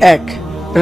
এক,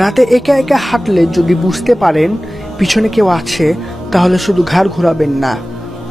রাতে একা একা হাঁটলে যদি বুঝতে পারেন পিছনে কেউ আছে, তাহলে শুধু ঘাড় ঘোরাবেন না,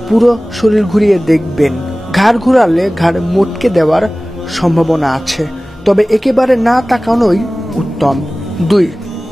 পুরো শরীর ঘুরিয়ে দেখবেন। ঘাড় ঘুরালে ঘাড় মোটকে দেওয়ার সম্ভাবনা আছে, তবে একেবারে না তাকানোই উত্তম। দুই,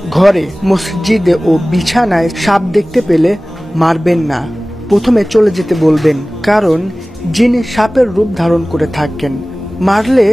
ঘরে, মসজিদে ও বিছানায় সাপ দেখতে পেলে মারবেন না, প্রথমে চলে যেতে বলবেন, কারণ যিনি সাপের রূপ ধারণ করে থাকেন, মারলে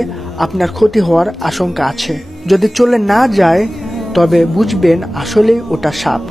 আপনার ক্ষতি হওয়ার আশঙ্কা আছে। যদি চলে না যায়, তবে বুঝবেন আসলেই ওটা সাপ।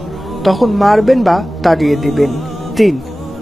তখন মারবেন বা তাড়িয়ে দিবেন। তিন,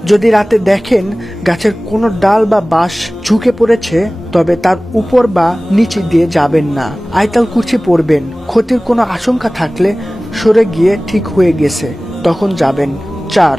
যদি রাতে দেখেন গাছের কোনো ডাল বা বাঁশ ঝুঁকে পড়েছে, তবে তার উপর বা নিচে দিয়ে যাবেন না। আইতাল কুচি পড়বেন ক্ষতির কোনো আশঙ্কা থাকলে সরে গিয়ে ঠিক হয়ে গেছে, তখন যাবেন। চার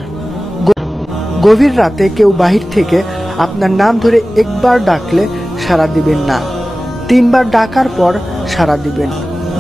গভীর রাতে কেউ বাহির থেকে আপনার নাম ধরে একবার ডাকলে সাড়া দিবেন না। তিনবার ডাকার পর সাড়া দিবেন।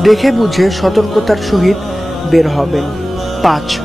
দেখে বুঝে সতর্কতার সহিত বের হবেন। পাঁচ,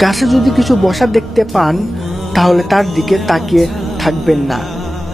গাছে যদি কিছু বসা দেখতে পান, তাহলে তার দিকে তাকিয়ে থাকবেন না।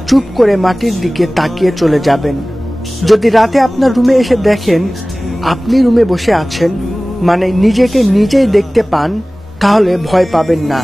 চুপ করে মাটির দিকে তাকিয়ে চলে যাবেন। যদি রাতে আপনার রুমে এসে দেখেন, আপনি রুমে বসে আছেন মানে নিজেকে নিজেই দেখতে পান, তাহলে ভয় পাবেন না।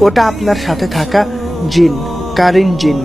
ওটা আপনার সাথে থাকা জিন, কারিন জিন।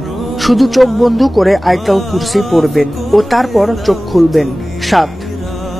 শুধু চোখ বন্ধ করে আয়তাল কুরসি পড়বেন ও তারপর চোখ খুলবেন। সাত,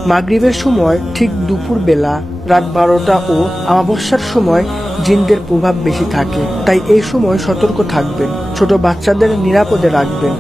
মাগরিবের সময় ঠিক দুপুর বেলা রাত বারোটা ও আমাবস্যার সময় জিনদের প্রভাব বেশি থাকে, তাই এই সময় সতর্ক থাকবেন, ছোট বাচ্চাদের নিরাপদে রাখবেন।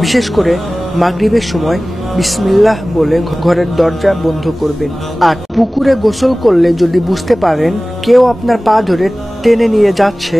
বিশেষ করে মাগরিবের সময় বিসমিল্লাহ বলে ঘরের দরজা বন্ধ করবেন। আর পুকুরে গোসল করলে যদি বুঝতে পারেন কেউ আপনার পা ধরে টেনে নিয়ে যাচ্ছে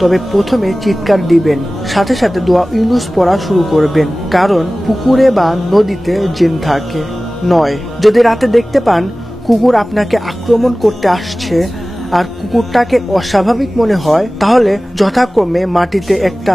তবে প্রথমে চিৎকার দিবেন, সাথে সাথে দোয়া ইউনুস পড়া শুরু করবেন, কারণ পুকুরে বা নদীতে জিন থাকে। নয়, যদি রাতে দেখতে পান কুকুর আপনাকে আক্রমণ করতে আসছে আর কুকুরটাকে অস্বাভাবিক মনে হয়, তাহলে যথাক্রমে মাটিতে একটা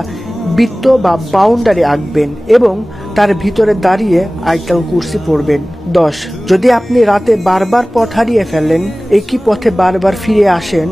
বৃত্ত বা বাউন্ডারি আঁকবেন এবং তার ভিতরে দাঁড়িয়ে আইতাল কুর্সি পড়বেন। দশ, যদি আপনি রাতে বারবার পথ হারিয়ে ফেলেন, একই পথে বারবার ফিরে আসেন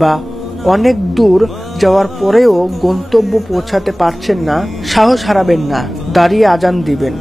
বা অনেক দূর যাওয়ার পরেও গন্তব্য পৌঁছাতে পারছেন না, সাহস হারাবেন না, দাঁড়িয়ে আজান দিবেন।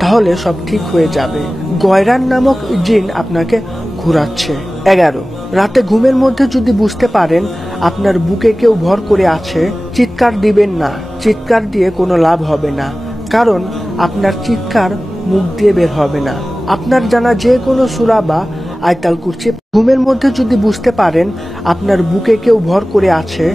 তাহলে সব ঠিক হয়ে যাবে। গয়রান নামক জিন আপনাকে ঘুরাচ্ছে। এগারো। রাতে ঘুমের মধ্যে যদি বুঝতে পারেন আপনার বুকে কেউ ভর করে আছে, চিৎকার দিবেন না। চিৎকার দিয়ে কোনো লাভ হবে না। কারণ আপনার চিৎকার মুখ দিয়ে বের হবে না। আপনার জানা যে কোনো সুরা বা আয়তাল কুরচি ঘুমের মধ্যে যদি বুঝতে পারেন আপনার বুকে কেউ ভর করে আছে,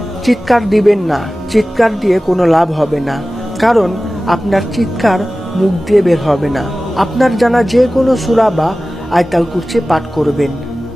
চিৎকার দিবেন না। চিৎকার দিয়ে কোনো লাভ হবে না। কারণ আপনার চিৎকার মুখ দিয়ে বের হবে না। আপনার জানা যে কোনো সুরা বা আয়তাল কুরচি পাঠ করবেন।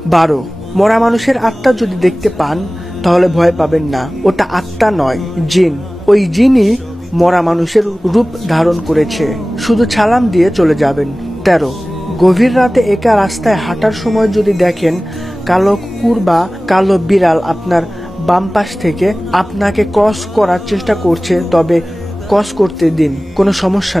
বারো, মরা মানুষের আত্মা যদি দেখতে পান, তাহলে ভয় পাবেন না। ওটা আত্মা নয়, জিন। ওই জিনই মরা মানুষের রূপ ধারণ করেছে। শুধু ছালাম দিয়ে চলে যাবেন। তেরো গভীর রাতে একা রাস্তায় হাঁটার সময় যদি দেখেন কালো কুকুর বা কালো বিড়াল আপনার বাম পাশ থেকে আপনাকে ক্রস করার চেষ্টা করছে, তবে ক্রস করতে দিন, কোনো সমস্যা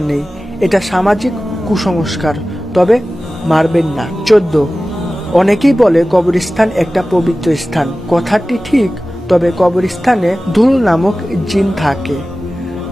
নেই। এটা সামাজিক কুসংস্কার, তবে মারবেন না। চোদ্দ। অনেকেই বলে কবরস্থান একটা পবিত্র স্থান। কথাটি ঠিক, তবে কবরস্থানে ধুল নামক জিন থাকে।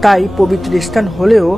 তাই পবিত্র স্থান হলেও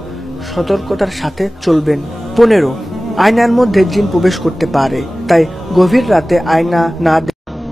সতর্কতার সাথে চলবেন। পনেরো। আয়নার মধ্যে জিন প্রবেশ করতে পারে, তাই গভীর রাতে আয়না না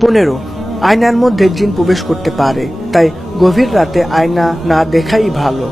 পনেরো, আয়নার মধ্যে জিন প্রবেশ করতে পারে, তাই গভীর রাতে আয়না না দেখাই ভালো।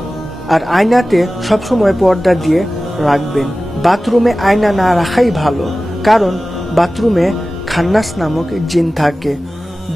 আর আয়নাতে সবসময় পর্দা দিয়ে রাখবেন। বাথরুমে আয়না না রাখাই ভালো, কারণ বাথরুমে খান্নাস নামক জিন থাকে।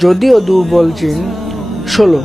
যদিও দুর্বল জিন। ষোলো,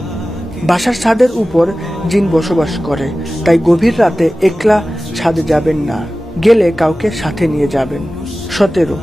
বাসার ছাদের উপর জিন বসবাস করে, তাই গভীর রাতে একলা ছাদে যাবেন না। গেলে কাউকে সাথে নিয়ে যাবেন। সতেরো।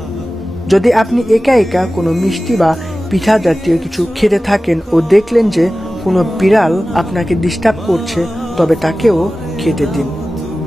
যদি আপনি একা একা কোনো মিষ্টি বা পিঠা জাতীয় কিছু খেতে থাকেন ও দেখলেন যে কোনো বিড়াল আপনাকে ডিস্টার্ব করছে, তবে তাকেও খেতে দিন।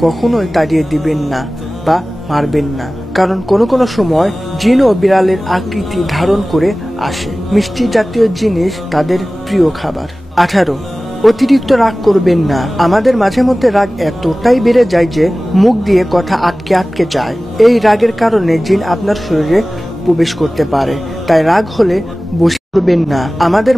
কখনোই তাড়িয়ে দিবেন না বা মারবেন না। কারণ কোনো কোনো সময় জিন ও বিড়ালের আকৃতি ধারণ করে আসে। মিষ্টি জাতীয় জিনিস তাদের প্রিয় খাবার। আঠারো। অতিরিক্ত রাগ করবেন না। আমাদের মাঝে মধ্যে রাগ এতটাই বেড়ে যায় যে মুখ দিয়ে কথা আটকে আটকে যায়। এই রাগের কারণে জিন আপনার শরীরে প্রবেশ করতে পারে। তাই রাগ হলে বসে করবেন না। আমাদের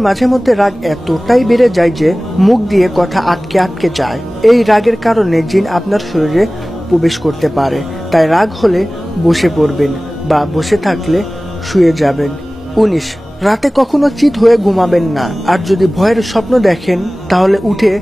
মাঝে মধ্যে রাগ এতটাই বেড়ে যায় যে মুখ দিয়ে কথা আটকে আটকে যায়। এই রাগের কারণে জিন আপনার শরীরে প্রবেশ করতে পারে। তাই রাগ হলে বসে পড়বেন বা বসে থাকলে শুয়ে যাবেন। উনিশ রাতে কখনো চিত হয়ে ঘুমাবেন না। আর যদি ভয়ের স্বপ্ন দেখেন, তাহলে উঠে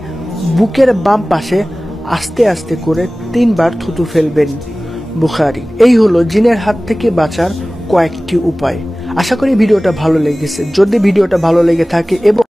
বুকের বাম পাশে আস্তে আস্তে করে তিনবার থুতু ফেলবেন। বুখারি। এই হলো জিনের হাত থেকে বাঁচার কয়েকটি উপায়। আশা করি ভিডিওটা ভালো লেগেছে। যদি ভিডিওটা ভালো লেগে থাকে এবং